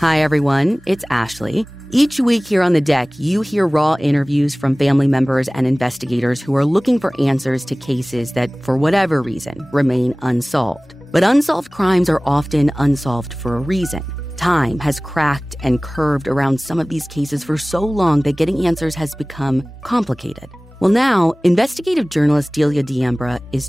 Hi, everyone. It's Ashley. Each week here on the deck, you hear raw interviews from family members and investigators who are looking for answers to cases that, for whatever reason, remain unsolved. But unsolved crimes are often unsolved for a reason. Time has cracked and curved around some of these cases for so long that getting answers has become complicated. Well, now, investigative journalist Delia D'Ambra is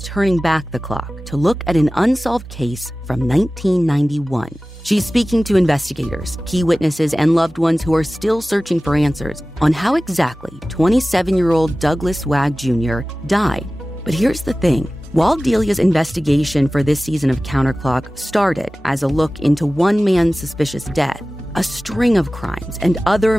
turning back the clock to look at an unsolved case from 1991. She's speaking to investigators, key witnesses, and loved ones who are still searching for answers on how exactly 27 year old Douglas Wag Jr. died. But here's the thing while Delia's investigation for this season of Counterclock started as a look into one man's suspicious death, a string of crimes and other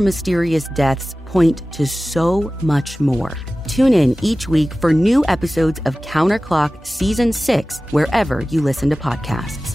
mysterious deaths point to so much more. Tune in each week for new episodes of Counterclock Season 6 wherever you listen to podcasts.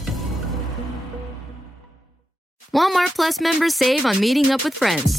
Walmart Plus members save on meeting up with friends.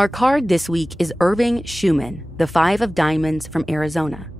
Our card this week is Irving Shuman, the Five of Diamonds from Arizona.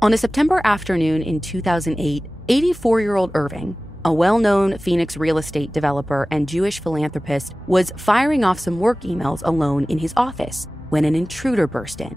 On a September afternoon in 2008, 84 year old Irving, a well known Phoenix real estate developer and Jewish philanthropist, was firing off some work emails alone in his office when an intruder burst in.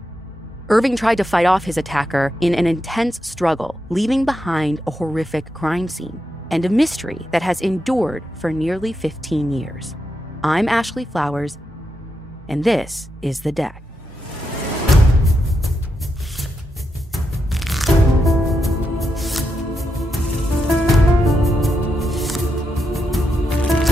Irving tried to fight off his attacker in an intense struggle, leaving behind a horrific crime scene and a mystery that has endured for nearly 15 years. I'm Ashley Flowers and this is The Deck.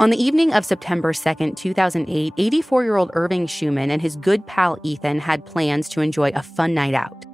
On the evening of September 2nd, 2008, 84 year old Irving Shuman and his good pal Ethan had plans to enjoy a fun night out.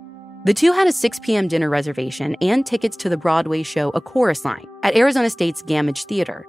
The two had a 6 p.m. dinner reservation and tickets to the Broadway show A Chorus Line at Arizona State's Gammage Theater.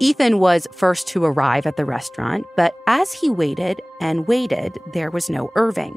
Ethan was first to arrive at the restaurant, but as he waited and waited, there was no Irving.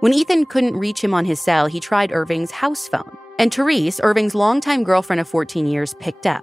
When Ethan couldn't reach him on his cell, he tried Irving's house phone, and Therese, Irving's longtime girlfriend of 14 years, picked up.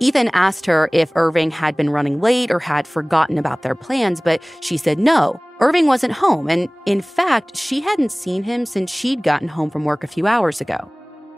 Ethan asked her if Irving had been running late or had forgotten about their plans, but she said no. Irving wasn't home, and in fact, she hadn't seen him since she'd gotten home from work a few hours ago.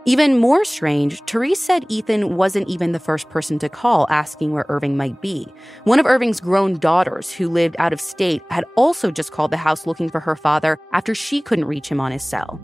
Even more strange, Therese said Ethan wasn't even the first person to call asking where Irving might be. One of Irving's grown daughters, who lived out of state, had also just called the house looking for her father after she couldn't reach him on his cell.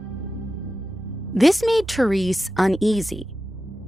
This made Therese uneasy.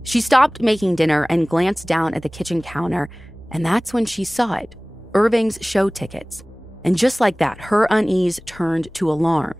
She stopped making dinner and glanced down at the kitchen counter, and that's when she saw it Irving's show tickets. And just like that, her unease turned to alarm.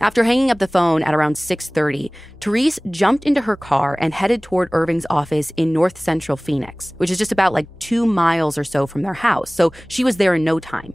After hanging up the phone at around 6:30, Therese jumped into her car and headed toward Irving's office in North Central Phoenix, which is just about like 2 miles or so from their house. So she was there in no time.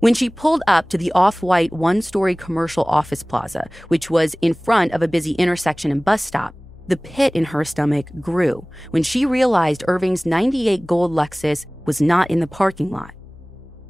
When she pulled up to the off-white one-story commercial office plaza, which was in front of a busy intersection and bus stop, the pit in her stomach grew when she realized Irving's 98 gold Lexus was not in the parking lot.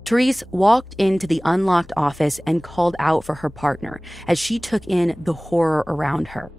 Therese walked into the unlocked office and called out for her partner as she took in the horror around her.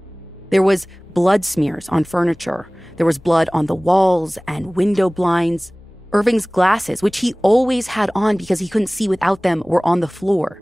There was blood smears on furniture. There was blood on the walls and window blinds. Irving's glasses, which he always had on because he couldn't see without them, were on the floor.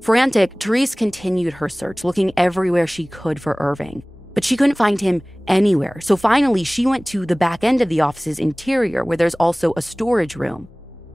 Frantic, Therese continued her search, looking everywhere she could for Irving. But she couldn't find him anywhere. So finally, she went to the back end of the office's interior, where there's also a storage room.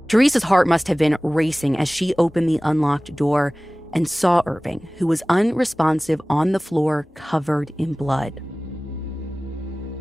Therese's heart must have been racing as she opened the unlocked door and saw Irving, who was unresponsive on the floor, covered in blood.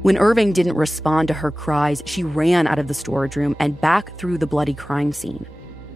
When Irving didn't respond to her cries, she ran out of the storage room and back through the bloody crime scene.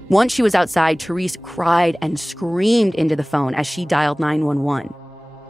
Once she was outside, Therese cried and screamed into the phone as she dialed 911.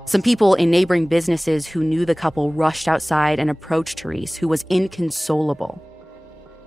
Some people in neighboring businesses who knew the couple rushed outside and approached Therese, who was inconsolable.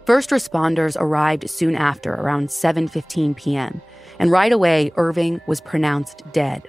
First responders arrived soon after, around 7:15 p.m., and right away Irving was pronounced dead.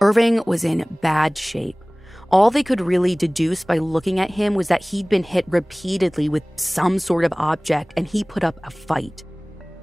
Irving was in bad shape. All they could really deduce by looking at him was that he'd been hit repeatedly with some sort of object and he put up a fight.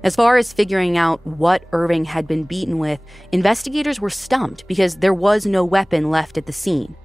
As far as figuring out what Irving had been beaten with, investigators were stumped because there was no weapon left at the scene.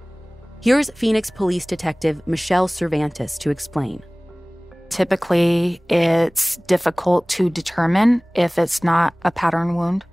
Here's Phoenix Police Detective Michelle Cervantes to explain. Typically, it's difficult to determine if it's not a pattern wound.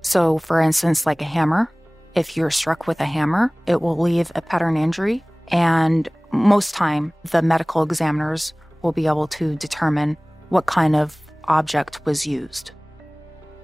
So, for instance, like a hammer, if you're struck with a hammer, it will leave a pattern injury. And most time, the medical examiners will be able to determine what kind of object was used.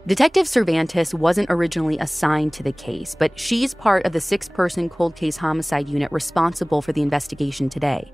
Detective Cervantes wasn't originally assigned to the case, but she's part of the six person cold case homicide unit responsible for the investigation today.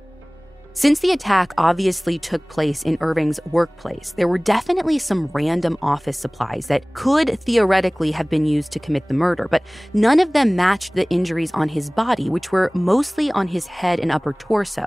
Since the attack obviously took place in Irving's workplace, there were definitely some random office supplies that could theoretically have been used to commit the murder, but none of them matched the injuries on his body, which were mostly on his head and upper torso.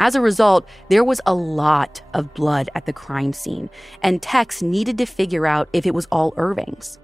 As a result, there was a lot of blood at the crime scene, and techs needed to figure out if it was all Irving's.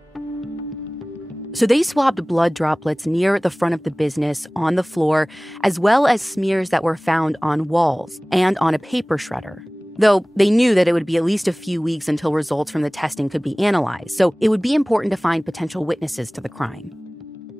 So they swabbed blood droplets near the front of the business on the floor, as well as smears that were found on walls and on a paper shredder. Though they knew that it would be at least a few weeks until results from the testing could be analyzed, so it would be important to find potential witnesses to the crime.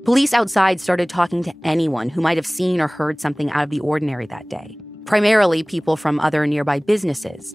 Police outside started talking to anyone who might have seen or heard something out of the ordinary that day, primarily people from other nearby businesses.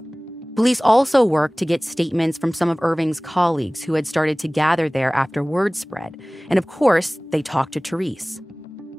Police also worked to get statements from some of Irving's colleagues who had started to gather there after word spread. And of course, they talked to Therese.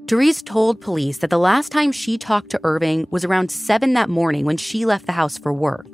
Therese told police that the last time she talked to Irving was around 7 that morning when she left the house for work.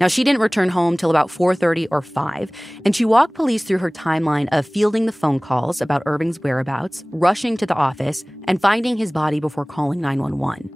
Now she didn't return home till about 4:30 or 5, and she walked police through her timeline of fielding the phone calls about Irving's whereabouts, rushing to the office, and finding his body before calling 911.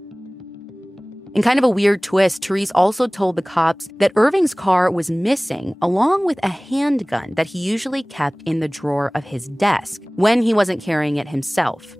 In kind of a weird twist, Therese also told the cops that Irving's car was missing, along with a handgun that he usually kept in the drawer of his desk when he wasn't carrying it himself.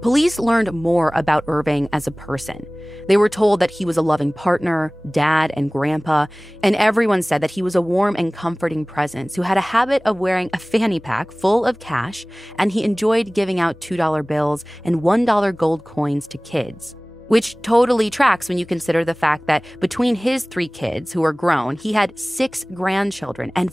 Police learned more about Irving as a person. They were told that he was a loving partner, dad, and grandpa, and everyone said that he was a warm and comforting presence who had a habit of wearing a fanny pack full of cash, and he enjoyed giving out $2 bills and $1 gold coins to kids which totally tracks when you consider the fact that between his three kids, who are grown, he had six grandchildren and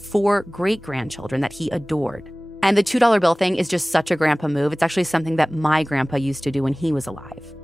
four great grandchildren that he adored. And the $2 bill thing is just such a grandpa move. It's actually something that my grandpa used to do when he was alive.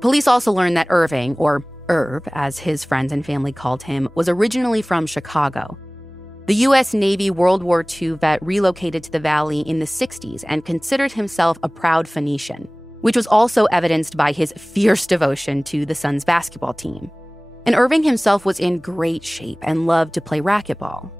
Police also learned that Irving, or Irv, as his friends and family called him, was originally from Chicago. The U.S. Navy World War II vet relocated to the valley in the 60s and considered himself a proud Phoenician which was also evidenced by his fierce devotion to the Suns basketball team. And Irving himself was in great shape and loved to play racquetball.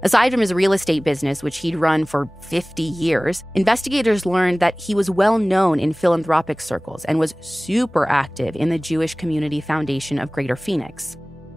Aside from his real estate business, which he'd run for 50 years, investigators learned that he was well known in philanthropic circles and was super active in the Jewish Community Foundation of Greater Phoenix.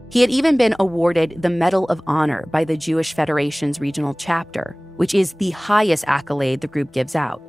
He had even been awarded the Medal of Honor by the Jewish Federation's regional chapter, which is the highest accolade the group gives out.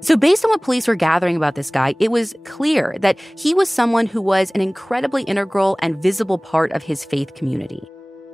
So, based on what police were gathering about this guy, it was clear that he was someone who was an incredibly integral and visible part of his faith community.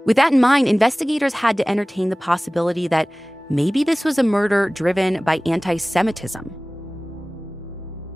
With that in mind, investigators had to entertain the possibility that maybe this was a murder driven by anti Semitism.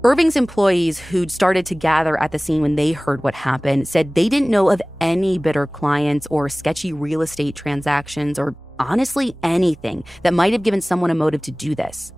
Irving's employees who'd started to gather at the scene when they heard what happened said they didn't know of any bitter clients or sketchy real estate transactions or honestly anything that might have given someone a motive to do this.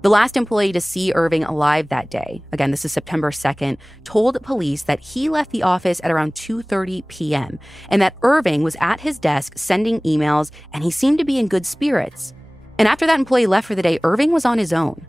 The last employee to see Irving alive that day, again this is September 2nd, told police that he left the office at around 2:30 p.m. and that Irving was at his desk sending emails and he seemed to be in good spirits. And after that employee left for the day, Irving was on his own.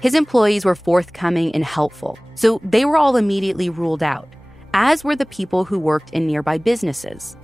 His employees were forthcoming and helpful, so they were all immediately ruled out, as were the people who worked in nearby businesses.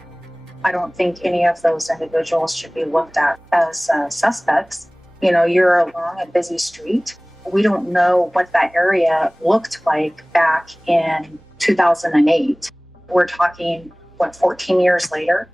I don't think any of those individuals should be looked at as uh, suspects. You know, you're along a busy street. We don't know what that area looked like back in 2008. We're talking, what, 14 years later?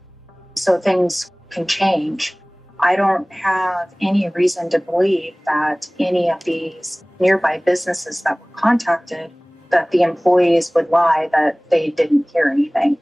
So things can change. I don't have any reason to believe that any of these nearby businesses that were contacted that the employees would lie that they didn't hear anything.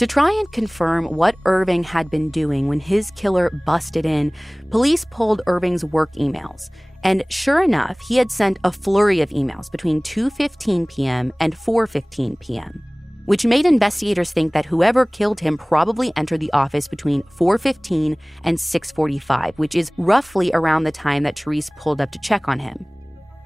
To try and confirm what Irving had been doing when his killer busted in, police pulled Irving's work emails. And sure enough, he had sent a flurry of emails between 2:15 p.m. and 4:15 p.m which made investigators think that whoever killed him probably entered the office between 4:15 and 6:45, which is roughly around the time that Therese pulled up to check on him.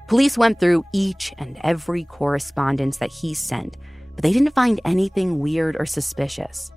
Police went through each and every correspondence that he sent, but they didn't find anything weird or suspicious.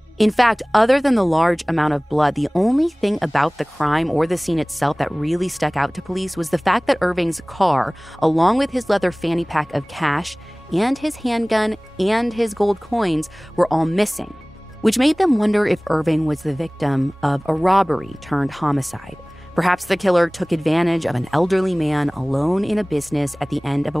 In fact, other than the large amount of blood, the only thing about the crime or the scene itself that really stuck out to police was the fact that Irving's car, along with his leather fanny pack of cash and his handgun and his gold coins were all missing, which made them wonder if Irving was the victim of a robbery turned homicide. Perhaps the killer took advantage of an elderly man alone in a business at the end of a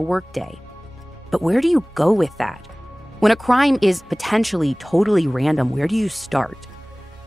workday. But where do you go with that? When a crime is potentially totally random, where do you start?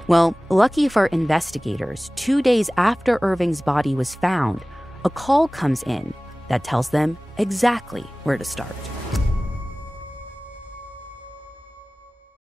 Well, lucky for investigators, two days after Irving's body was found, a call comes in that tells them exactly where to start.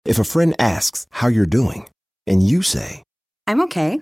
If a friend asks how you're doing, and you say, I'm okay,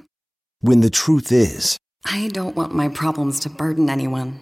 when the truth is, I don't want my problems to burden anyone.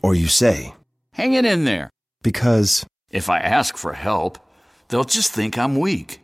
Or you say, Hang it in there. Because if I ask for help, they'll just think I'm weak.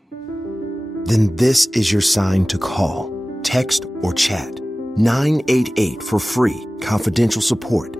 Then this is your sign to call, text, or chat 988 for free, confidential support.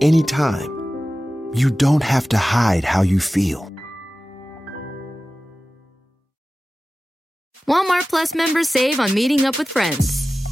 Anytime. You don't have to hide how you feel. Walmart Plus members save on meeting up with friends.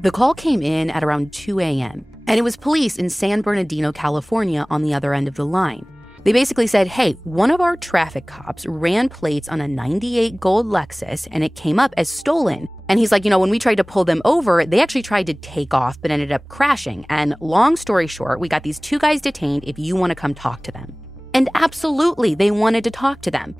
The call came in at around 2 a.m., and it was police in San Bernardino, California, on the other end of the line. They basically said, hey, one of our traffic cops ran plates on a 98 gold Lexus and it came up as stolen. And he's like, you know, when we tried to pull them over, they actually tried to take off but ended up crashing. And long story short, we got these two guys detained if you want to come talk to them. And absolutely, they wanted to talk to them.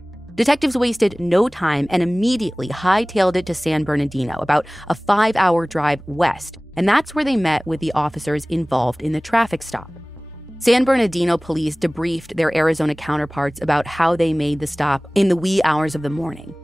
Detectives wasted no time and immediately hightailed it to San Bernardino, about a five hour drive west, and that's where they met with the officers involved in the traffic stop. San Bernardino police debriefed their Arizona counterparts about how they made the stop in the wee hours of the morning.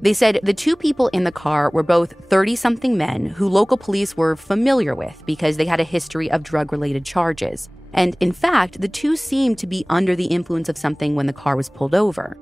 They said the two people in the car were both 30 something men who local police were familiar with because they had a history of drug related charges. And in fact, the two seemed to be under the influence of something when the car was pulled over.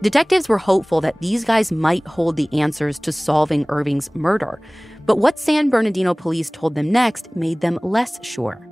Detectives were hopeful that these guys might hold the answers to solving Irving's murder, but what San Bernardino police told them next made them less sure.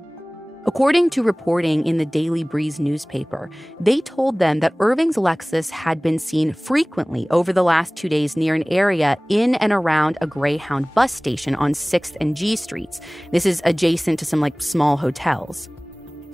According to reporting in the Daily Breeze newspaper, they told them that Irving's Lexus had been seen frequently over the last two days near an area in and around a Greyhound bus station on 6th and G Streets. This is adjacent to some like small hotels.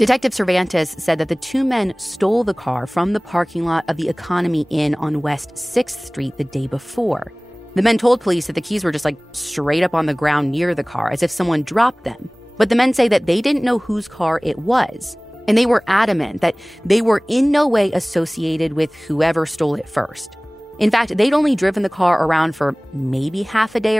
Detective Cervantes said that the two men stole the car from the parking lot of the Economy Inn on West 6th Street the day before. The men told police that the keys were just like straight up on the ground near the car, as if someone dropped them. But the men say that they didn't know whose car it was. And they were adamant that they were in no way associated with whoever stole it first. In fact, they'd only driven the car around for maybe half a day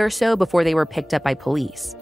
or so before they were picked up by police.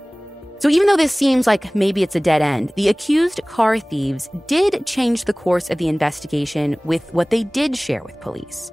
So, even though this seems like maybe it's a dead end, the accused car thieves did change the course of the investigation with what they did share with police.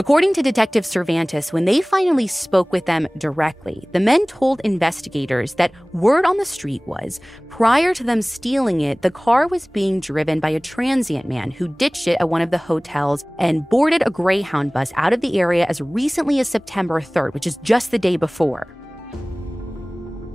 According to Detective Cervantes, when they finally spoke with them directly, the men told investigators that word on the street was prior to them stealing it, the car was being driven by a transient man who ditched it at one of the hotels and boarded a Greyhound bus out of the area as recently as September 3rd, which is just the day before.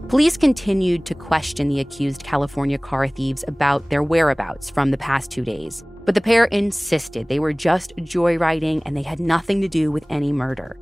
Police continued to question the accused California car thieves about their whereabouts from the past two days. But the pair insisted they were just joyriding and they had nothing to do with any murder.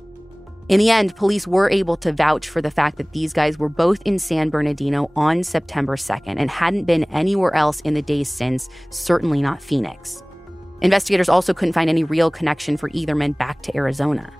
In the end, police were able to vouch for the fact that these guys were both in San Bernardino on September 2nd and hadn't been anywhere else in the days since, certainly not Phoenix. Investigators also couldn't find any real connection for either men back to Arizona.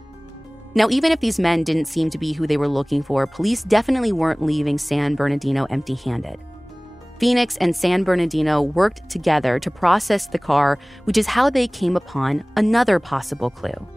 Now, even if these men didn't seem to be who they were looking for, police definitely weren't leaving San Bernardino empty handed. Phoenix and San Bernardino worked together to process the car, which is how they came upon another possible clue.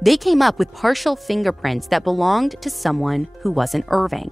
They came up with partial fingerprints that belonged to someone who wasn't Irving.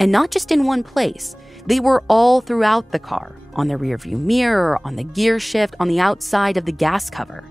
And not just in one place, they were all throughout the car on the rearview mirror, on the gear shift, on the outside of the gas cover.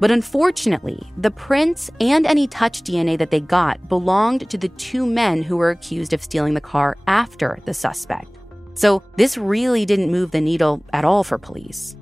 But unfortunately, the prints and any touch DNA that they got belonged to the two men who were accused of stealing the car after the suspect. So this really didn't move the needle at all for police.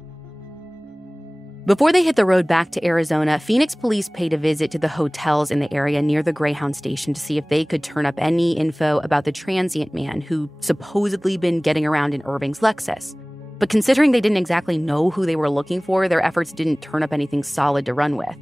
Before they hit the road back to Arizona, Phoenix police paid a visit to the hotels in the area near the Greyhound station to see if they could turn up any info about the transient man who supposedly been getting around in Irving's Lexus. But considering they didn't exactly know who they were looking for, their efforts didn't turn up anything solid to run with.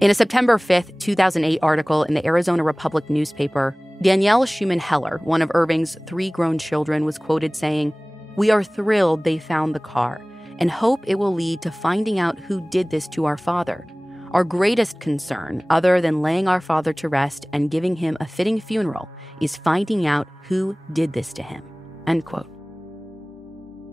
In a September 5th, 2008 article in the Arizona Republic newspaper, Danielle Shuman Heller, one of Irving's three grown children, was quoted saying, We are thrilled they found the car and hope it will lead to finding out who did this to our father. Our greatest concern, other than laying our father to rest and giving him a fitting funeral, is finding out who did this to him. End quote.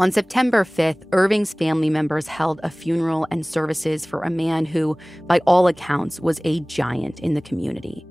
On September 5th, Irving's family members held a funeral and services for a man who, by all accounts, was a giant in the community.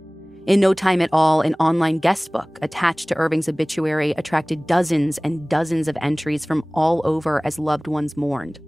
In no time at all, an online guest book attached to Irving's obituary attracted dozens and dozens of entries from all over as loved ones mourned.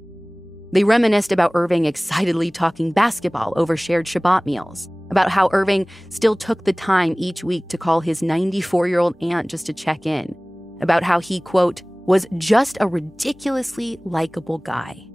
They reminisced about Irving excitedly talking basketball over shared Shabbat meals, about how Irving still took the time each week to call his 94 year old aunt just to check in, about how he, quote, was just a ridiculously likable guy.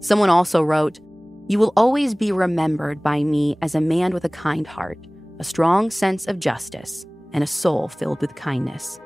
Someone also wrote, You will always be remembered by me as a man with a kind heart, a strong sense of justice, and a soul filled with kindness.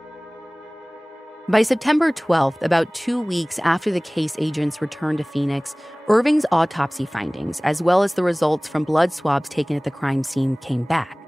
By September 12th, about two weeks after the case agents returned to Phoenix, Irving's autopsy findings, as well as the results from blood swabs taken at the crime scene, came back.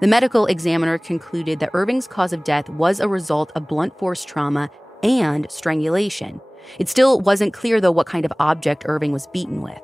The medical examiner concluded that Irving's cause of death was a result of blunt force trauma and strangulation. It still wasn't clear, though, what kind of object Irving was beaten with.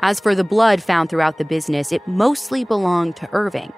As for the blood found throughout the business, it mostly belonged to Irving.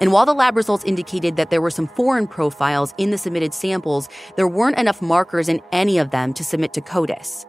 And while the lab results indicated that there were some foreign profiles in the submitted samples, there weren't enough markers in any of them to submit to CODIS.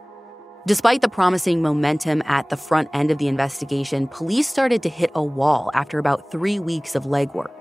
Despite the promising momentum at the front end of the investigation, police started to hit a wall after about three weeks of legwork.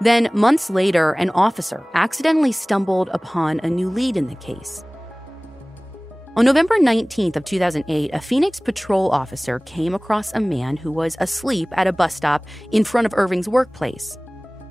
Then, months later, an officer accidentally stumbled upon a new lead in the case. On November 19th of 2008, a Phoenix patrol officer came across a man who was asleep at a bus stop in front of Irving's workplace.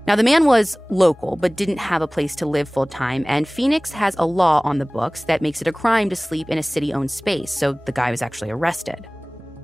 Now, the man was local but didn't have a place to live full time, and Phoenix has a law on the books that makes it a crime to sleep in a city owned space, so the guy was actually arrested.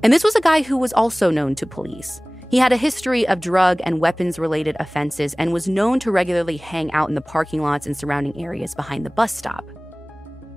And this was a guy who was also known to police. He had a history of drug and weapons related offenses and was known to regularly hang out in the parking lots and surrounding areas behind the bus stop.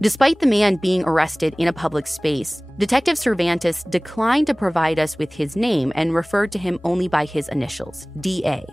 Despite the man being arrested in a public space, Detective Cervantes declined to provide us with his name and referred to him only by his initials, DA.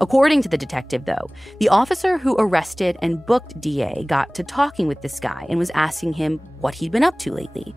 According to the detective, though, the officer who arrested and booked DA got to talking with this guy and was asking him what he'd been up to lately.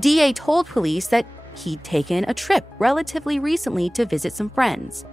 DA told police that he'd taken a trip relatively recently to visit some friends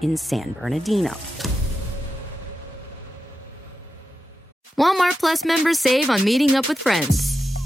in San Bernardino. Walmart Plus members save on meeting up with friends.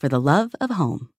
for the love of home.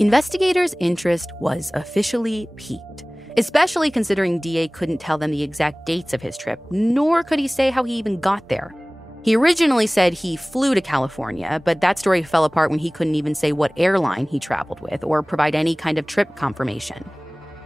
Investigators' interest was officially piqued, especially considering DA couldn't tell them the exact dates of his trip, nor could he say how he even got there. He originally said he flew to California, but that story fell apart when he couldn't even say what airline he traveled with or provide any kind of trip confirmation.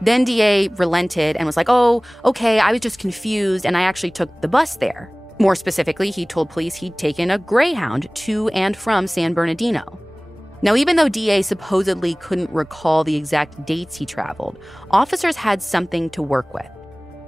Then DA relented and was like, oh, okay, I was just confused and I actually took the bus there. More specifically, he told police he'd taken a Greyhound to and from San Bernardino. Now, even though DA supposedly couldn't recall the exact dates he traveled, officers had something to work with.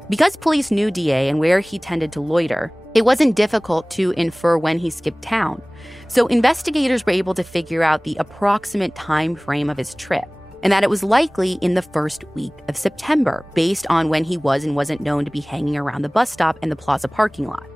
Because police knew DA and where he tended to loiter, it wasn't difficult to infer when he skipped town. So investigators were able to figure out the approximate time frame of his trip and that it was likely in the first week of September based on when he was and wasn't known to be hanging around the bus stop and the plaza parking lot.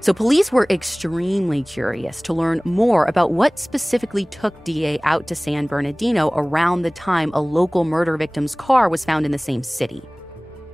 So police were extremely curious to learn more about what specifically took DA out to San Bernardino around the time a local murder victim's car was found in the same city.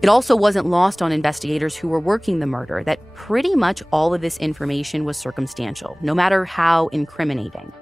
It also wasn't lost on investigators who were working the murder that pretty much all of this information was circumstantial, no matter how incriminating.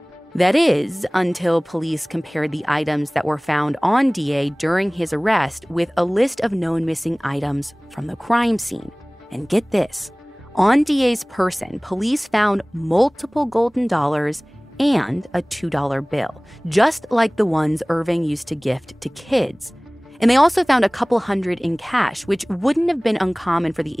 That is, until police compared the items that were found on DA during his arrest with a list of known missing items from the crime scene. And get this on DA's person, police found multiple golden dollars and a $2 bill, just like the ones Irving used to gift to kids. And they also found a couple hundred in cash, which wouldn't have been uncommon for the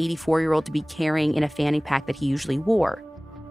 84 year old to be carrying in a fanny pack that he usually wore.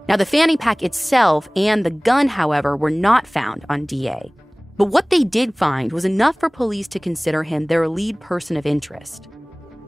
Now, the fanny pack itself and the gun, however, were not found on DA. But what they did find was enough for police to consider him their lead person of interest.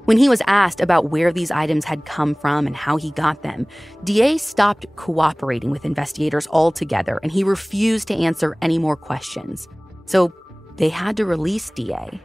When he was asked about where these items had come from and how he got them, DA stopped cooperating with investigators altogether and he refused to answer any more questions. So they had to release DA.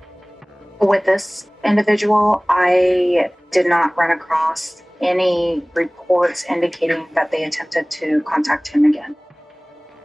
With this individual, I did not run across any reports indicating that they attempted to contact him again.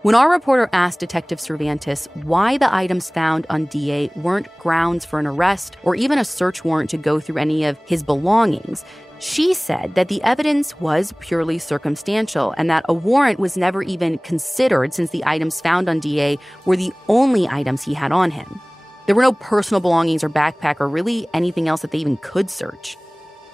When our reporter asked Detective Cervantes why the items found on DA weren't grounds for an arrest or even a search warrant to go through any of his belongings, she said that the evidence was purely circumstantial and that a warrant was never even considered since the items found on DA were the only items he had on him. There were no personal belongings or backpack or really anything else that they even could search.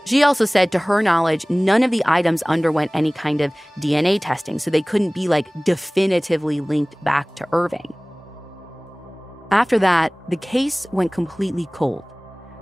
She also said, to her knowledge, none of the items underwent any kind of DNA testing, so they couldn't be like definitively linked back to Irving. After that, the case went completely cold.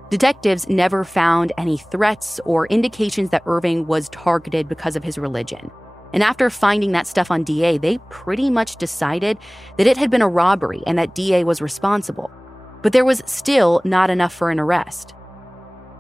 Detectives never found any threats or indications that Irving was targeted because of his religion. And after finding that stuff on DA, they pretty much decided that it had been a robbery and that DA was responsible. But there was still not enough for an arrest.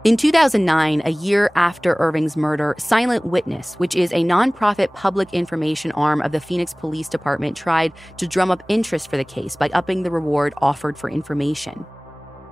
In 2009, a year after Irving's murder, Silent Witness, which is a nonprofit public information arm of the Phoenix Police Department, tried to drum up interest for the case by upping the reward offered for information.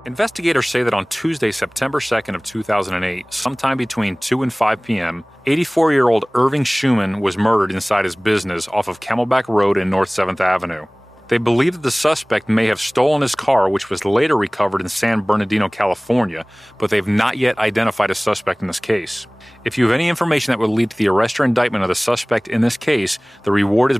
Investigators say that on Tuesday, September 2nd of 2008, sometime between 2 and 5 p.m., 84-year-old Irving Shuman was murdered inside his business off of Camelback Road in North 7th Avenue. They believe that the suspect may have stolen his car, which was later recovered in San Bernardino, California, but they've not yet identified a suspect in this case. If you have any information that would lead to the arrest or indictment of the suspect in this case, the reward has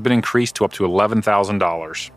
been increased to up to $11,000.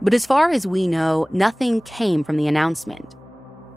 But as far as we know, nothing came from the announcement.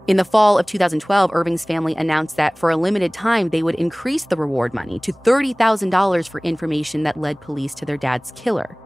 In the fall of 2012, Irving's family announced that for a limited time, they would increase the reward money to $30,000 for information that led police to their dad's killer.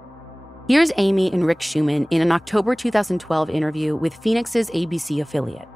Here's Amy and Rick Shuman in an October 2012 interview with Phoenix's ABC affiliate.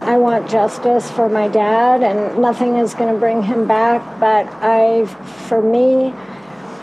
I want justice for my dad, and nothing is going to bring him back. But I, for me,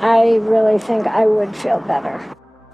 I really think I would feel better.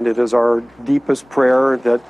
It is our deepest prayer that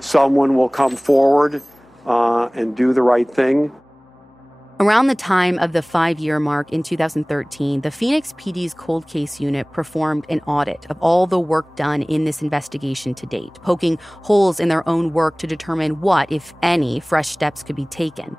someone will come forward uh, and do the right thing. Around the time of the five year mark in 2013, the Phoenix PD's cold case unit performed an audit of all the work done in this investigation to date, poking holes in their own work to determine what, if any, fresh steps could be taken.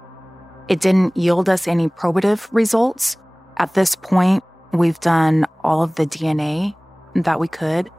It didn't yield us any probative results. At this point, we've done all of the DNA that we could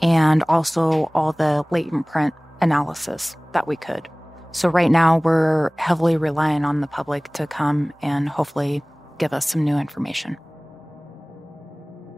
and also all the latent print analysis that we could. So right now we're heavily relying on the public to come and hopefully give us some new information.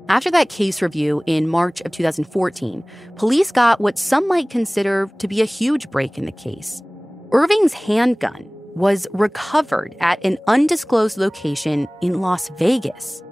After that case review in March of 2014, police got what some might consider to be a huge break in the case. Irving's handgun was recovered at an undisclosed location in Las Vegas.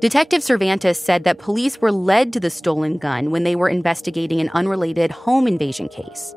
Detective Cervantes said that police were led to the stolen gun when they were investigating an unrelated home invasion case.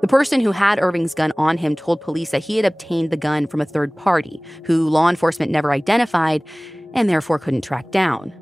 The person who had Irving's gun on him told police that he had obtained the gun from a third party, who law enforcement never identified and therefore couldn't track down.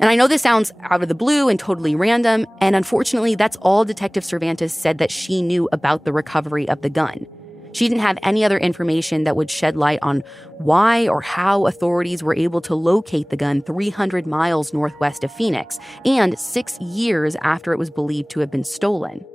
And I know this sounds out of the blue and totally random, and unfortunately, that's all Detective Cervantes said that she knew about the recovery of the gun. She didn't have any other information that would shed light on why or how authorities were able to locate the gun 300 miles northwest of Phoenix and six years after it was believed to have been stolen.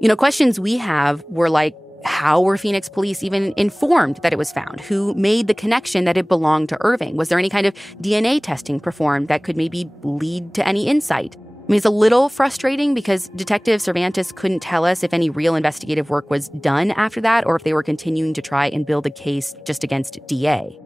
You know, questions we have were like, how were Phoenix police even informed that it was found? Who made the connection that it belonged to Irving? Was there any kind of DNA testing performed that could maybe lead to any insight? I mean, it's a little frustrating because Detective Cervantes couldn't tell us if any real investigative work was done after that or if they were continuing to try and build a case just against DA.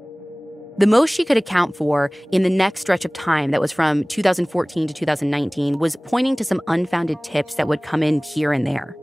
The most she could account for in the next stretch of time, that was from 2014 to 2019, was pointing to some unfounded tips that would come in here and there.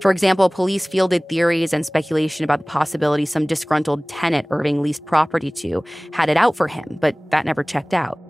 For example, police fielded theories and speculation about the possibility some disgruntled tenant Irving leased property to had it out for him, but that never checked out.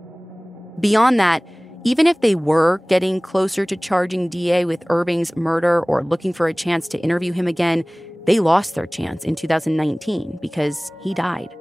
Beyond that, even if they were getting closer to charging DA with Irving's murder or looking for a chance to interview him again, they lost their chance in 2019 because he died.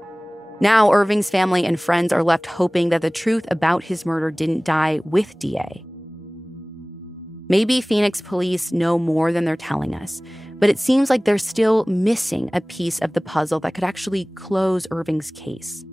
Now, Irving's family and friends are left hoping that the truth about his murder didn't die with DA. Maybe Phoenix police know more than they're telling us, but it seems like they're still missing a piece of the puzzle that could actually close Irving's case.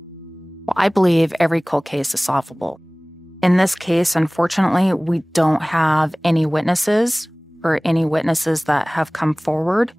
Well, I believe every cold case is solvable. In this case, unfortunately, we don't have any witnesses or any witnesses that have come forward.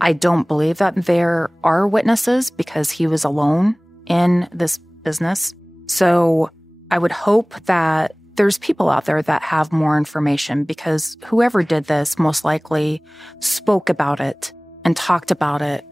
I don't believe that there are witnesses because he was alone in this business. So I would hope that there's people out there that have more information because whoever did this most likely spoke about it and talked about it.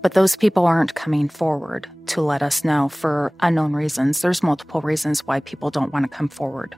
But those people aren't coming forward to let us know for unknown reasons. There's multiple reasons why people don't want to come forward.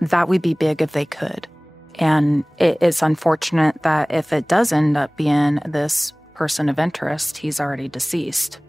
That would be big if they could. And it is unfortunate that if it does end up being this person of interest, he's already deceased.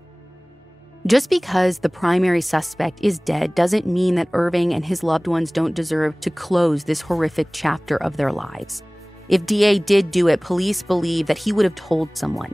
Just because the primary suspect is dead doesn't mean that Irving and his loved ones don't deserve to close this horrific chapter of their lives. If DA did do it, police believe that he would have told someone.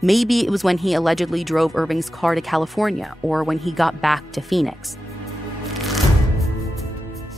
Maybe it was when he allegedly drove Irving's car to California or when he got back to Phoenix.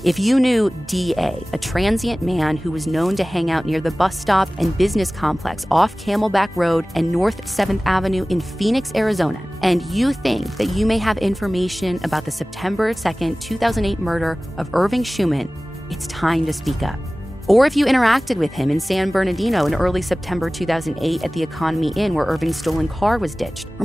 If you knew DA, a transient man who was known to hang out near the bus stop and business complex off Camelback Road and North 7th Avenue in Phoenix, Arizona, and you think that you may have information about the September 2nd, 2008 murder of Irving Shuman, it's time to speak up. Or if you interacted with him in San Bernardino in early September 2008 at the Economy Inn where Irving's stolen car was ditched. Or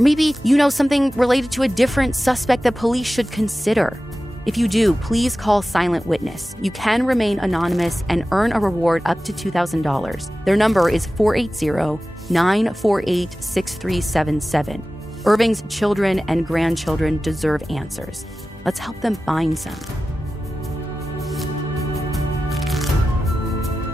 maybe you know something related to a different suspect that police should consider. If you do, please call Silent Witness. You can remain anonymous and earn a reward up to $2,000. Their number is 480 948 6377. Irving's children and grandchildren deserve answers. Let's help them find some.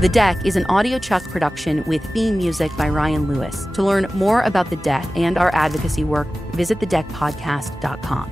The Deck is an audiochuck production with theme music by Ryan Lewis. To learn more about The Deck and our advocacy work, visit thedeckpodcast.com.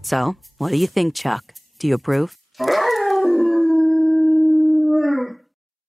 So, what do you think, Chuck? Do you approve?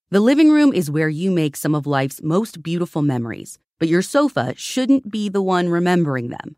The living room is where you make some of life's most beautiful memories, but your sofa shouldn't be the one remembering them.